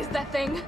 is that thing?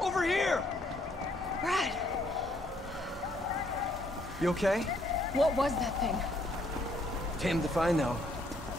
Over here! Brad, You okay? what was that thing? Damned if I know.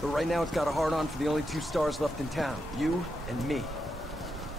But right now it's got a hard on for the only two S.T.A.R.S. left in town. You and me.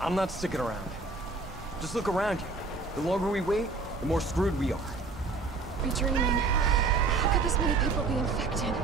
I'm not sticking around. Just look around you. The longer we wait, the more screwed we are. Are dreaming? How could this many people be infected?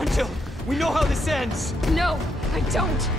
On, Jill. We know how this ends. No, I don't.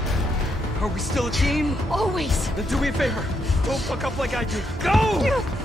Are we still a team? Always. Then do me a favor. Don't fuck up like I did. Go!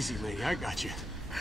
Easy, lady. I got you.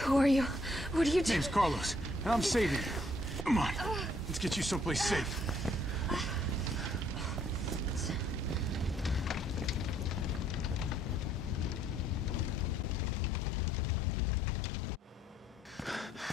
Who are you? What are you doing? Name's Carlos, and I'm saving you. Come on, let's get you someplace safe.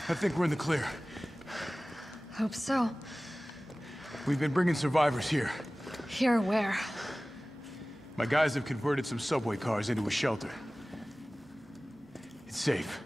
I think we're in the clear. Hope so. We've been bringing survivors here. Here where? My guys have converted some subway cars into a shelter. It's safe.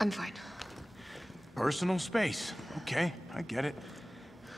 I'm fine. Personal space. Okay, I get it.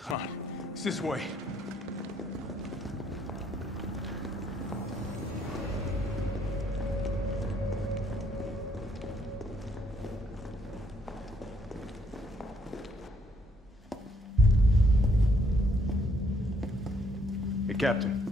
Come on, it's this way. Hey, Captain.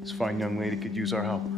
This fine young lady could use our help.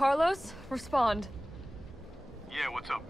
Carlos, respond. Yeah, what's up?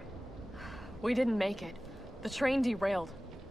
We didn't make it. The train derailed.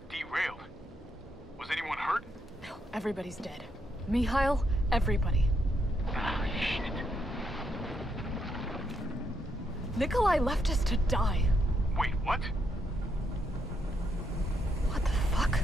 Derailed. Was anyone hurt? No, Everybody's dead. Mikhail, everybody. Ah, shit. Nikolai left us to die. Wait, what? What the fuck?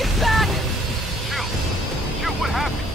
It's back! Jill! Jill, what happened?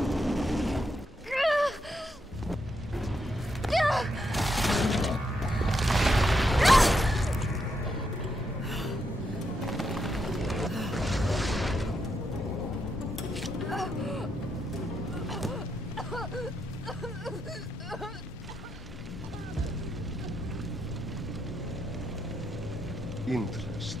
Interesting.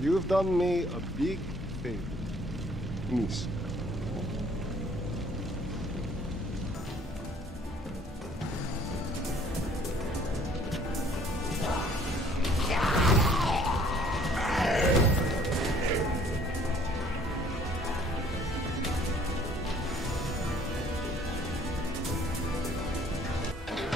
You've done me a big favor, Miss.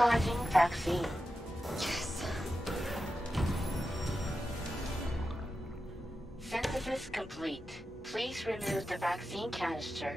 Synthesizing vaccine. Yes. Synthesis complete. Please remove the vaccine canister.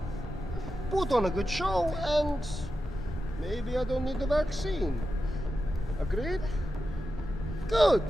Put on a good show, and maybe I don't need the vaccine. Agreed? Good.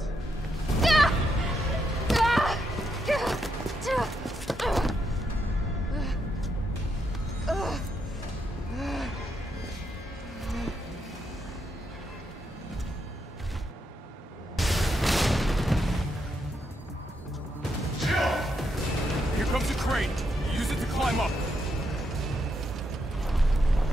Here comes a crane. Use it to climb up.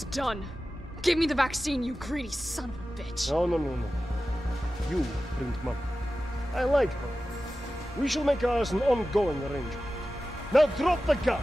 It's done. Give me the vaccine, you greedy son of a bitch. No, no, no, no. You money. I like her. We shall make ours an ongoing arrangement. Now drop the gun.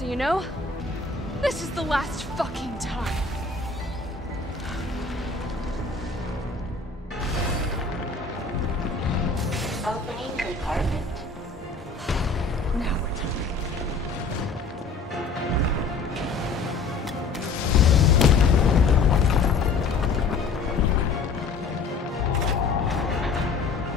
so you know, this is the last fucking time.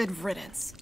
Good riddance.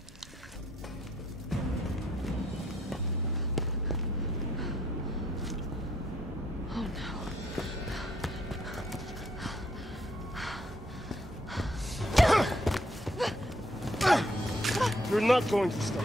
Oh no. You're not going to stop.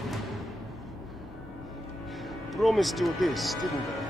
Promised you this, didn't I?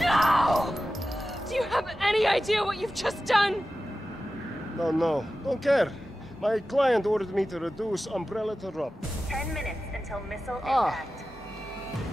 No! Do you have any idea what you've just done? No, no, don't care. My client ordered me to reduce Umbrella to Rob. Ten minutes until missile Ah. impact.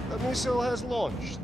The missile has launched.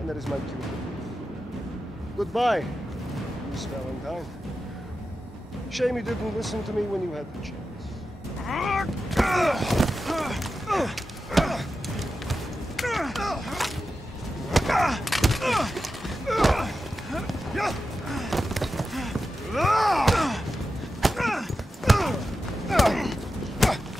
And that is my cue. Goodbye, Miss Valentine. Shame you didn't listen to me when you had the chance.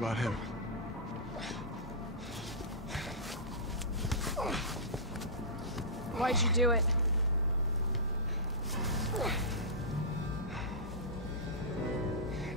About him? Why'd you do it?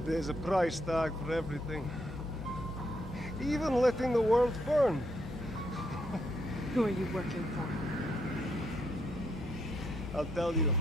There's a price tag for everything. Even letting the world burn. Who are you working for? I'll tell you,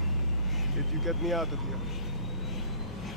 if you get me out of here.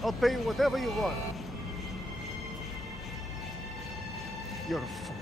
I'll pay you whatever you want. You're a fool.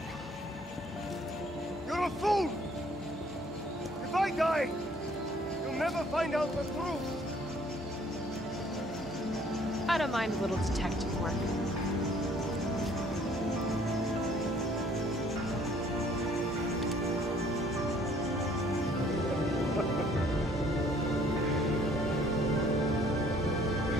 You're a fool! If I die, you'll never find out the truth. I don't mind a little detective work.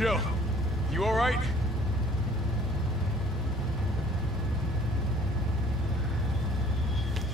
Jill, you alright?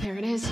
There it is.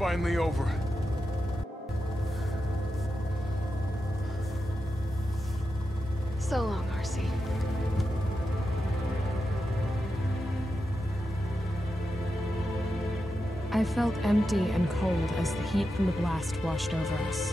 Finally over. So long, RC. I felt empty and cold as the heat from the blast washed over us.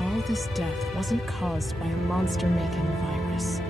All this death wasn't caused by a monster-making virus.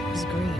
It was greed.